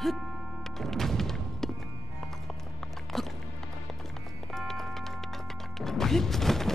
ふっ Hit.